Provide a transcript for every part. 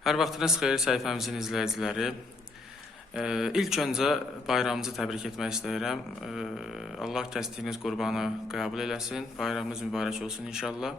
Hər vaxtınız xeyir səhifəmizin izləyiciləri. Ee, ilk öncə bayramınızı təbrik etmək istəyirəm. Ee, Allah kəsdiyiniz qurbanı qəbul eləsin. Bayramınız mübarək olsun inşallah.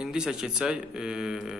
İndi isə keçək e,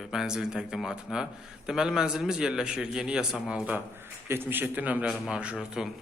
mənzilin təqdimatına. Deməli mənzilimiz yerləşir Yeni Yasamalda 77 nömrəli marşrutun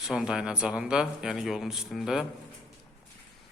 son dayanacağında, yəni yolun üstündə.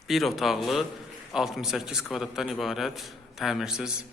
Bir otaqlı 68 kvadratdan ibarət təmirsiz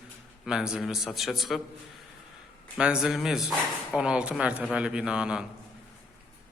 mənzilimiz satışa çıxıb. Mənzilimiz 16 mərtəbəli binanın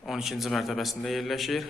12-ci mərtəbəsində yerləşir.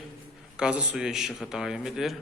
Qazı suyu işığı daimidir.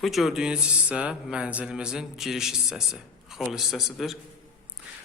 Bu gördüyünüz hissə mənzilimizin giriş hissəsi, xol hissəsidir.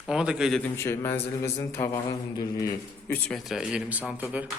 Ona da qeyd edim ki, mənzilimizin tavanın hündürlüyü 3 metrə 20 santıdır.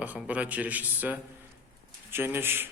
Baxın, bura giriş hissə, geniş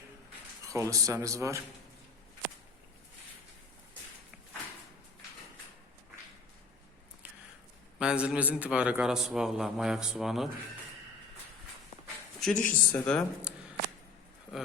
xol hissəmiz var. Mənzilimizin divarı qara suvaqla mayak suvanıb. Giriş hissədə e,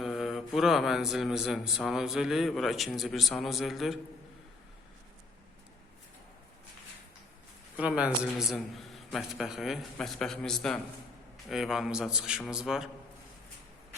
bura mənzilimizin sanuzeli, bura ikinci bir sanuzeldir. Bura mənzilimizin mətbəxi. Mətbəximizdən eyvanımıza çıxışımız var.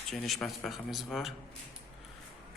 Geniş mətbəximiz var.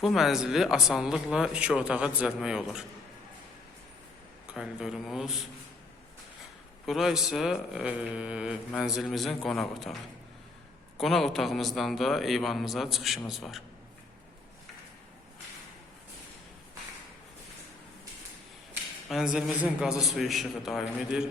Bu mənzili asanlıqla iki otağa düzəltmək olur. Koridorumuz. Bura isə e, mənzilimizin qonaq otağı. Qonaq otağımızdan da eyvanımıza çıxışımız var. Mənzilimizin qazı suyu işığı daimidir.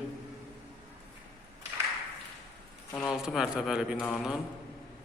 16 mərtəbəli binanın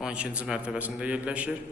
12-ci mərtəbəsində yerləşir.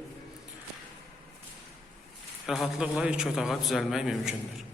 Rahatlıqla iki otağa düzəlmək mümkündür.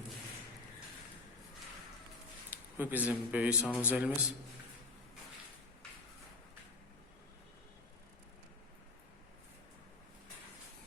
Bu bizim böyük sanuzelimiz.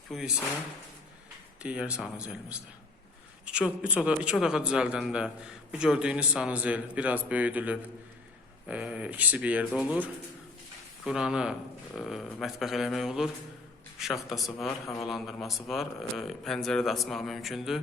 Bu isə digər sanuzelimizdir. İki, üç oda, iki otağa düzəldəndə bu gördüyünüz sanuzel biraz böyüdülüb, e, ikisi bir yerdə olur. Buranı e, mətbəx eləmək olur. Şaxtası var, havalandırması var. E, pəncərə də açmaq mümkündür.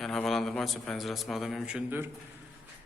Yəni havalandırmaq üçün pəncərə açmaq da mümkündür.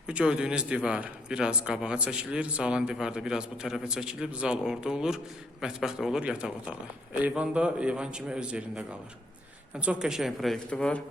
Bu gördüyünüz divar biraz qabağa çəkilir, zalın divarı da biraz bu tərəfə çəkilib, zal orada olur, mətbəx də olur, yataq otağı. Eyvan da eyvan kimi öz yerində qalır. Yəni çox qəşəng proyekti var.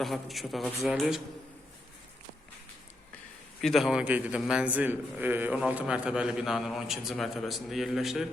Rahat iki otağa düzəlir. Bir daha onu qeyd edim. Mənzil e, 16 mərtəbəli binanın 12-ci mərtəbəsində yerləşir.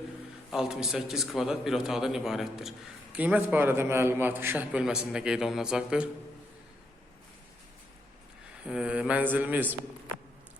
68 kvadrat bir otaqdan ibarətdir. Qiymət barədə məlumat şərh bölməsində qeyd olunacaqdır. E, mənzilimiz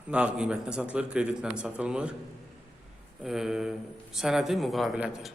nağd qiymətinə satılır, kreditlə satılmır. E, sənədi müqavilədir.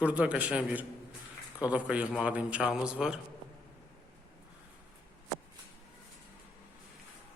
Burada qəşəng bir kladovka yığmağa da imkanımız var.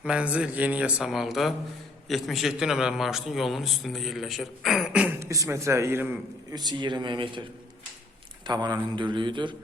Mənzil Yeni Yasamalda 77 nömrəli marşrutun yolunun üstündə yerləşir. 3 metrə 20 3-20 metr tavanın hündürlüyüdür.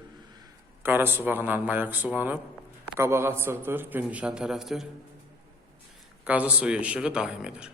Qara suvaqla mayak suvanıb. Qabağı açıqdır, gün düşən tərəfdir. Qazı suyu işığı daimidir.